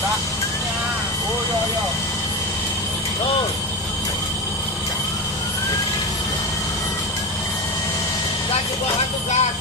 Dạ Ôi rồi rồi Rồi Ra chụp vào hát tục ra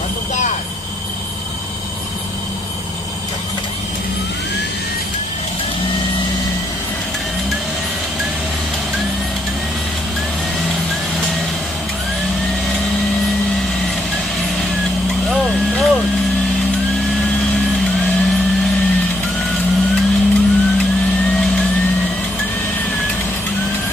Hát tục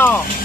now.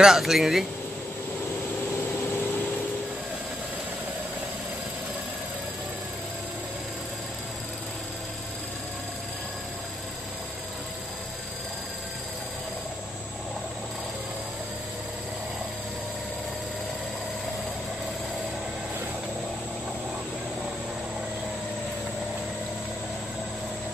Gerak seling tadi.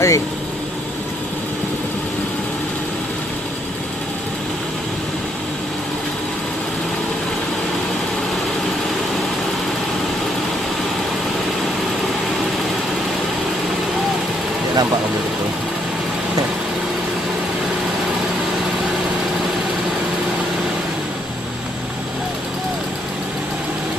哎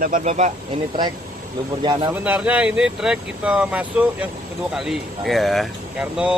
pendapat Bapak? Ini trek lumpur jahanam? Sebenarnya ini trek kita masuk yang kedua kali. Iya. Karena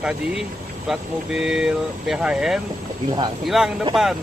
tadi plat mobil BHN Hilang. hilang depan.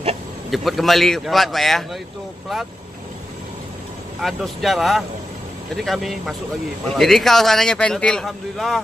Jemput kembali plat Pak ya. Karena itu plat ada sejarah. Jadi kami masuk lagi. malam. Jadi kalau seandainya Dan pentil alhamdulillah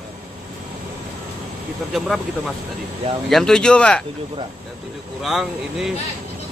kita jam berapa kita masuk tadi? jam 7 Pak. 7 kurang. Jam tujuh kurang ini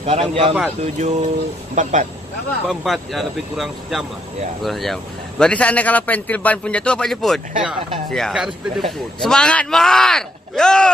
Sekarang Jam jam berapa? 7.44. jam empat ya lebih kurang sejam lah. Ya. Kurang jam. Berarti seandainya kalau pentil ban pun jatuh Pak jemput? Ya, Siap. harus kita jemput. Semangat Mar! Yo!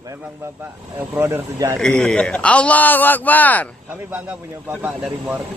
Memang Bapak eh, brother sejati. Iya. Allahu Akbar. Kami bangga punya Bapak dari Mor.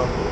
Ah,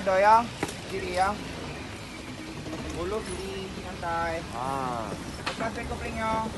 yang ada ya. Kiri ya. Bulu kiri, santai. Ah. Ke koplingnya.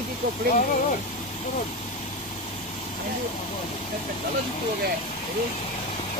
Di kopling.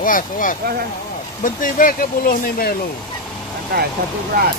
Awas, awas. Benti be ke buluh ni be lu. Santai, satu berat.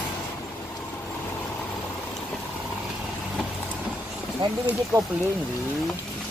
Main di biji kopling, di.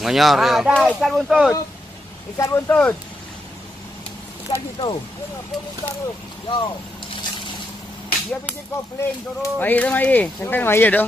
Ngonyor ya. Ada ikan buntut. Ikan buntut. Ikan situ. Dia biji kopling turun. Mai tu mai. Santai mai dah.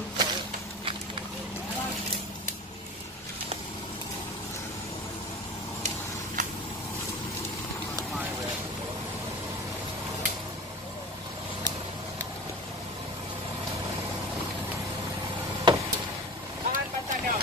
Tangan pantatnya.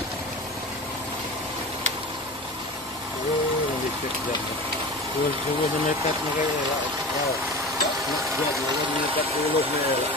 Oh, licik dah. Tuh, tuh menekat na kaya lah. Oh. Nak buat na menekat buluh ni lah.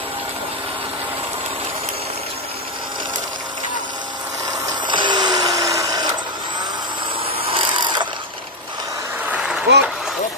Op, op.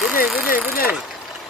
Bunyi, bunyi, bunyi.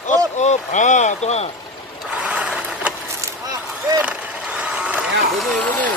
Op, op. Ah, tu ah. Ah, Bin. Ya, bunyi, bunyi.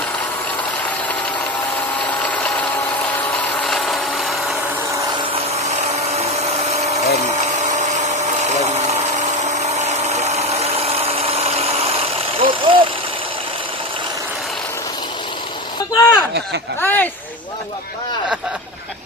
Em, em. Up, up.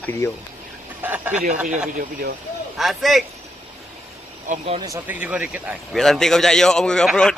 Video. Video, video, video, video. Asik. Om kau ni setting juga dikit ay. Biar nanti kau percaya om kau upload.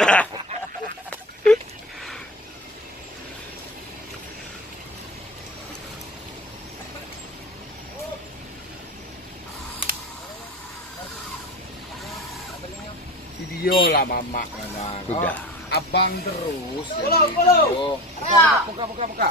Video lah mama mana. Sudah. abang terus. yang Belum, di belum. video. Ya. Buka, buka, buka, buka.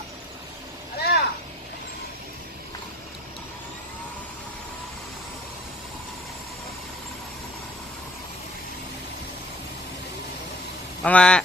Mama.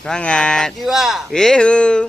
Semangat. Jiwa. Ihu.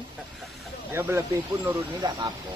Dia berlebih pun nurunnya enggak apa-apa.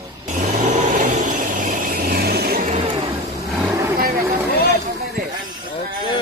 Oke.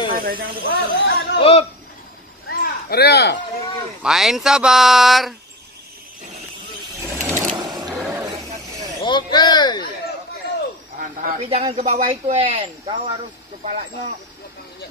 Up. Arya. Main sabar. Oke. Tapi jangan ke bawah itu, En. Kau harus kepalanya.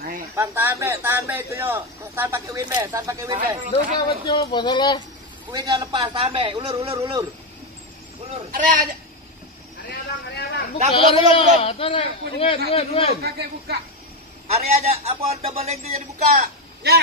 Bang, tahan be, tahan be itu yo. Tahan pakai win be, tahan pakai win be. Dosa baca masalah. Winnya lepas, tahan be. Ulur, ulur, ulur. Ulur. Area aja. Area bang, area bang. Buka belum, belum, belum. Tara. Wen, wen, wen. Area aja, apa double leg dia dibuka. Ya.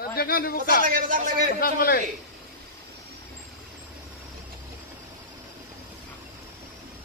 Jangan dibuka. Besar lagi, besar lagi. Besar boleh.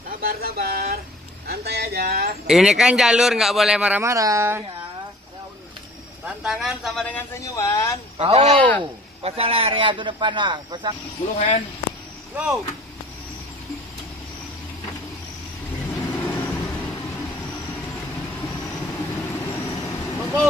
Sabar, sabar. Santai aja. Ini kan jalur nggak boleh marah-marah. Ya. Tantangan sama dengan senyuman. Oh, pasang area tu depan lah. Pasang. Bulu hand. Go. Tunggu.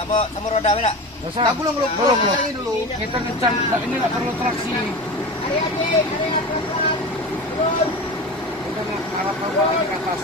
Sama sama roda enggak? Nah, belum, belum, belum, belum. dulu. Kita ngecan, ini nggak perlu traksi. Area D, area pelan-pelan. Turun. Kita bawah ke atas.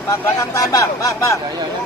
Bang, belakang tahan, Bang. Bang, Bang. Ya, ya, ya,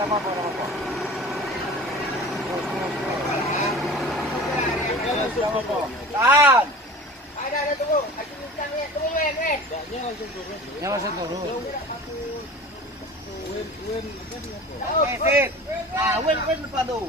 apa-apa. Tahan. Ada, ada tunggu. Bincang ya. Tunggu, Wen, Wen. Ya, langsung turun. Oke, sip. Nah, Wen, Wen depan tuh.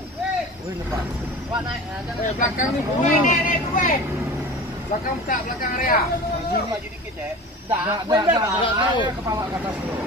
Wih, lepas. Wah, naik. Nah, jangan. Eh, belakang nih, bawah. Wen, Wen, Wen. Belakang tak, belakang area. Maju, maju dikit ya. Enggak, enggak, enggak, enggak tahu. Ke bawah ke atas dulu.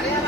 Area,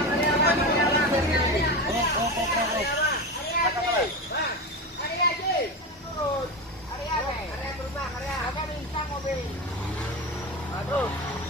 Bang, area,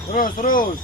Terus, terus.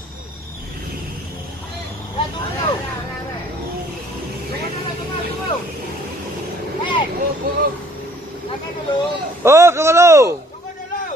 Oh, tunggu lu. Tunggu dulu.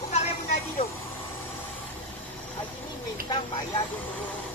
Buka yang punya Haji dulu. Haji ini dulu. Dulu.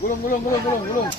Gulung, gulung, gulung, gulung, gulung.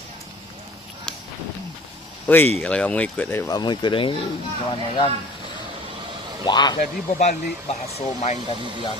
Wih, kalau kamu ikut, tadi kamu ikut ini. Gimana kan? Wah, jadi berbalik bahasa main kami dia.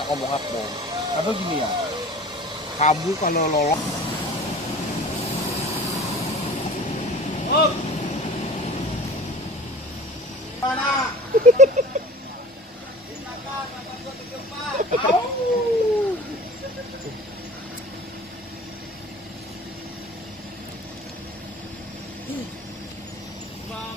Nak ngomong apa? Apa gini ya? Kamu kalau lolos Mana?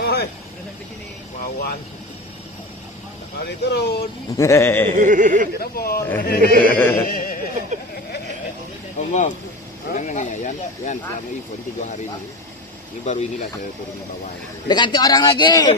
Oi, wawan. Kali Omong. Kadang nanya Yan, Yan, selama event tiga hari ini. Ini baru inilah saya turun ke bawah. Dekati orang lagi.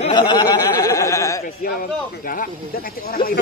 Spesial, dah, udah kasih orang lagi.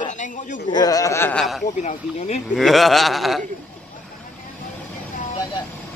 Nak nengok juga. Apa penaltinya nih?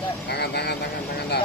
Tangan, tangan, tangan, tangan, dah.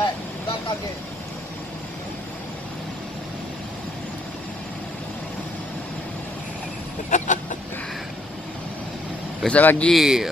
Besok lagi.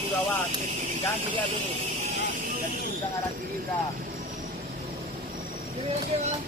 Di bawah, kiri kiri, jangan kiri aja dulu. Dan jangan arah kiri dah. Kiri lagi bang.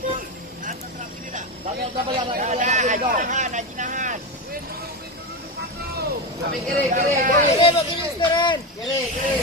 Kiri. Kiri, kiri, kiri. Kiri, kiri. Kiri, kiri.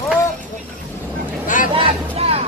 Oh. Lagi, lagi.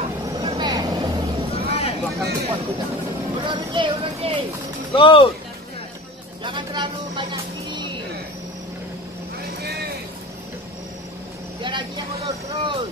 Jangan terlalu banyak kiri. Biar lagi yang ulur terus.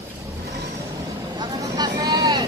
Jangan lepas kan.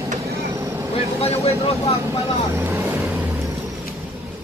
Wait, bukannya wait terus bang, kepala.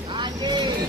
Anjing.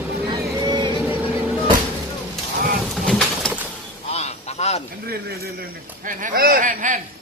Ah, tahan. Henry, Henry. Hand, hand, Eh. hand, hand.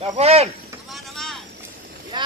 Davon. Aman, aman. Ya,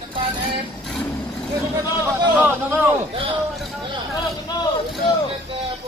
depan, Em.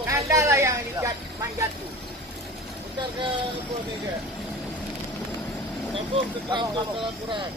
Anda lah yang dikat manjat tu. Putar ke ke? Salah kurang.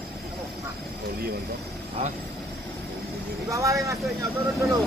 Di bawah masuknya, turun dulu.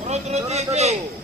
Turun, turun, Turun dulu.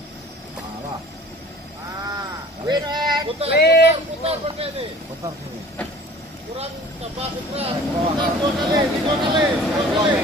Ah, win, win, Putar, putar, pakai ni. Putar sini. Kurang tambah. Putar dua kali, tiga kali, dua kali.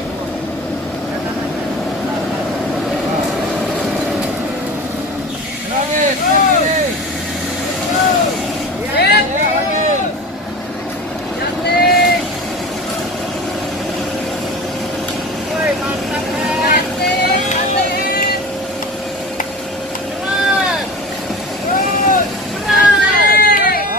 Traksi,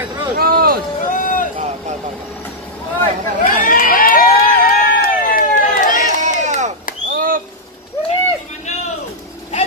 Terus, terus, terus. Up.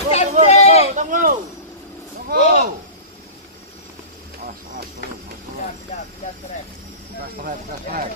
Tunggu, tunggu. Oh. Siap, siap, siap, strap. Gas, gas, gas, gas.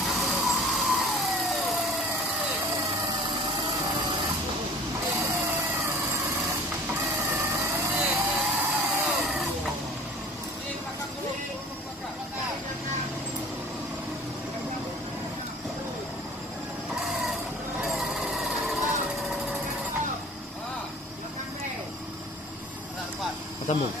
Ketemu. Jalan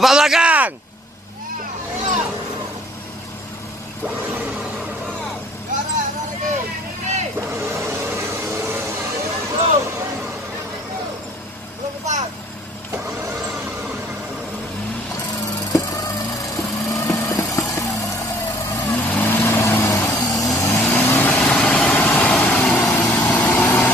Lepas belakang.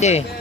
Sí.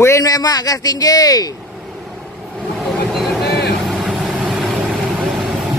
Win memang gas tinggi.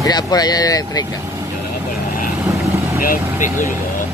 Tidak apa lah, ada elektrik? Jangan apa lah. Dia petik dulu kok.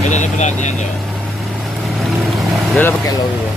Kita ada perhatian dia. Dia lah pakai low dulu.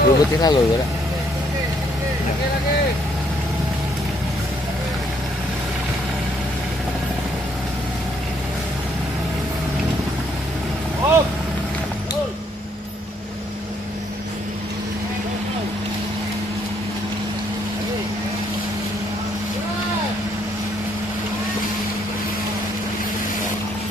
Belum betul lah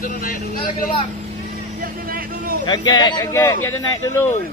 Naik lagi bang. Kakek, kakek, biar dia naik dulu.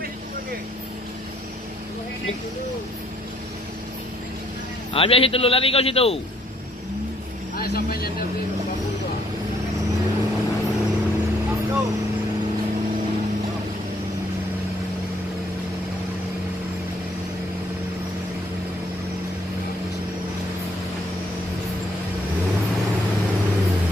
Ah, biar situ dulu, lari kau situ.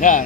Ya.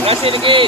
Terima kasih lagi.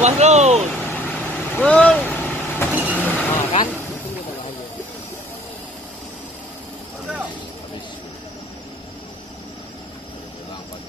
Awas Rul. Rul. Ah, kan?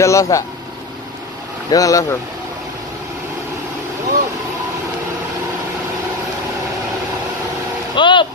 Dia los tak? Dia nggak los Rul. Up.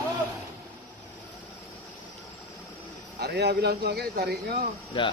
Area bilang tuh agak tariknya. Ya.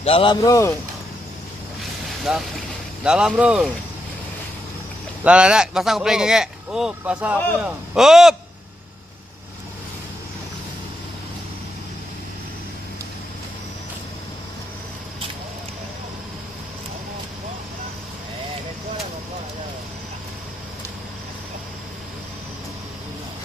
Dalam roll. dalam roll. Lah lah pasang kopling kek. Oh, pasang apa ya? Up.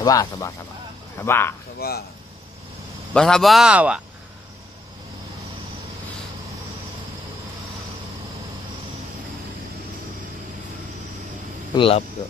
Sabar, sabar, sabar. Sabar. Sabar. Bersabar, Pak. Gelap kok.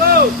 Kan?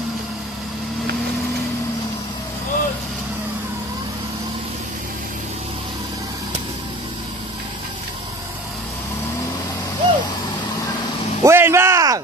Win, Bang!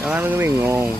Jangan bingung.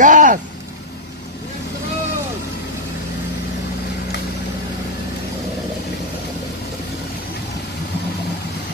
Gas.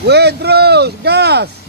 Wait terus, gas.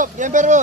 Up, up,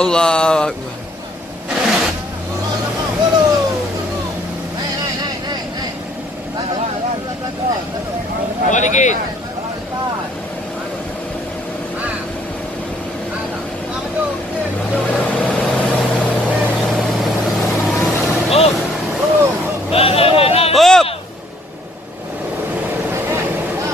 Allah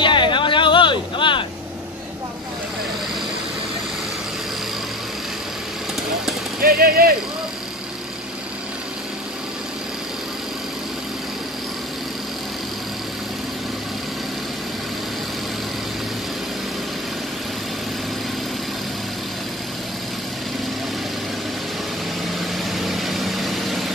Yeah, nada más le hago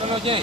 dulu, naik kalau dulu, Ji.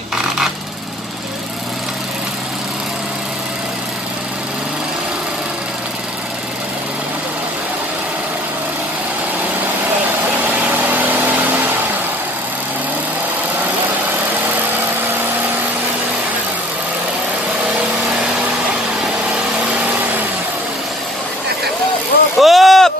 Up.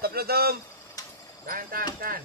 Tahan, Tahan, tahan, tahan.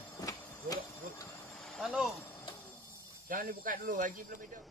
Halo. Jangan dibuka dulu, Haji belum hidup.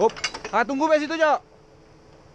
Up. Ah tunggu be situ, Jok.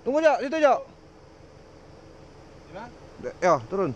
Tunggu, Jok, situ, Jok. De- Ya, turun.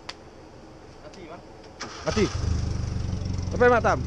Mati. Sampai matam.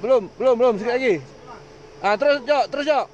Belum, belum, belum, sikit lagi. Ah, terus, Jok, terus, Jok.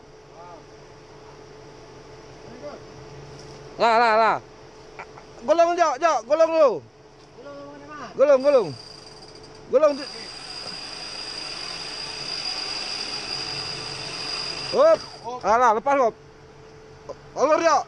Lah, lah, lah. Ah, Golong, Jok, Jok, golong dulu. Golong, golong. Golong. di- Hop. Alah, lepas, Bob. Ulur, Jok.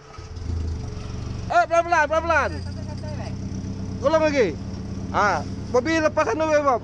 Eh, pelan-pelan, pelan-pelan. Golong lagi. Ah, Bobby lepasan dulu, Bob.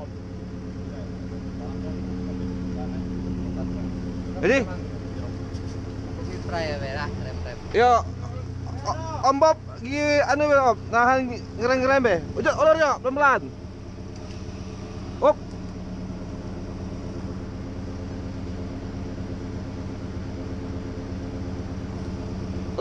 Jadi, rem-rem. yo Om Bob gigi anu be, Bob, nahan ngerem-ngerem be. Udah, ulur, Jok, pelan-pelan.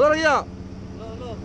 Lur iya. Lur.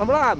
Pelan-pelan.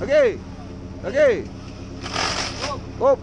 Oke. Oke. Up.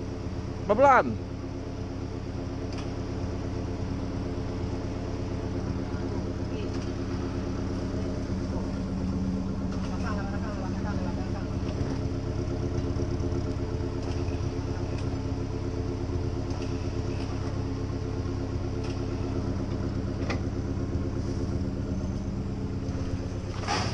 Pelan-pelan.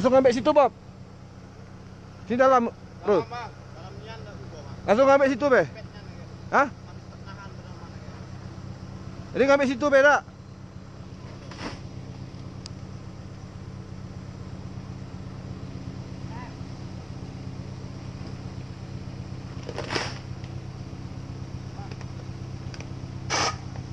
Langsung ambil situ, Bob. Sini dalam. Terus. Langsung ambil situ, Be. Hah? Jadi ngambil situ, Be, tak?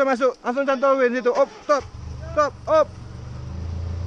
Langsung masuk, langsung cantol be situ. Op, stop. Stop, op.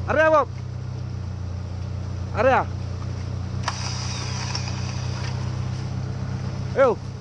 Area, Bob. Area. Ayo.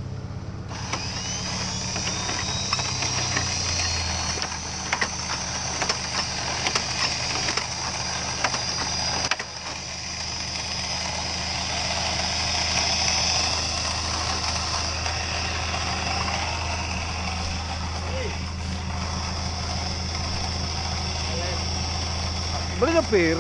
Belum nyopir.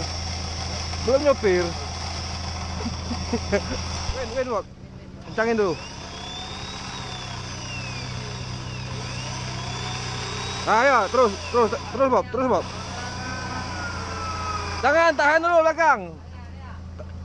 Belum nyopir. Win, win, Bob. Kencangin dulu. Ayo, ya, terus, terus, terus Bob, terus Bob. Jangan, tahan dulu belakang.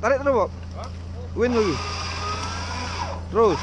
Tarik terus Bob. Win lagi. Terus,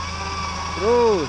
terus,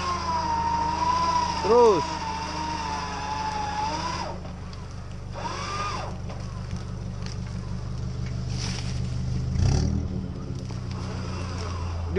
terus.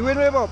Di win win Bob.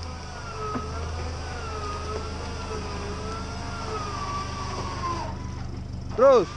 Terus.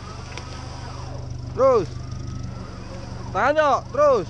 Terus. Tahan yuk. Terus.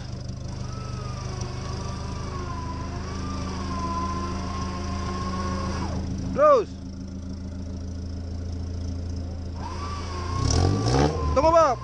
Tunggu, Bob.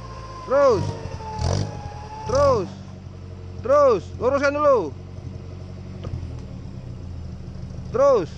Terus. Terus. Terus, luruskan dulu. Terus.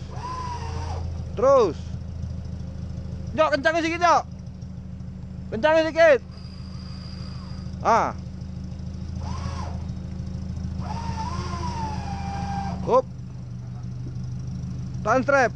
Terus. Jok, kencangin sedikit, Jok. Kencangin sedikit. Ah. Up. Tahan strap.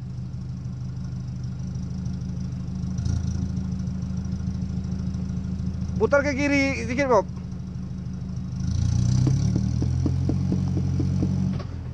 Putar ke kiri sedikit, Bob.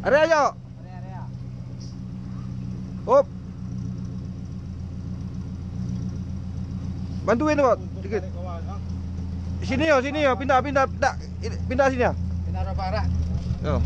Area, Jok. Up. Bantuin, Bob. Sedikit. Sini yo, sini yo, pindah, pindah, pindah, pindah sini ya. Pinara parah. Yo.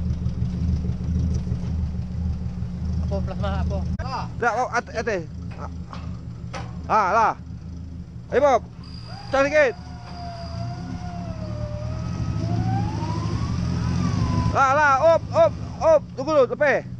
Apa plasma apa? Ah, Dah, oh, at ate. Ah, lah. Ayo, Bob. Cang sedikit. Lah, lah, op, op, op. Tunggu dulu, lepas.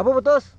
Apa putus?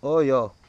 Oh iya.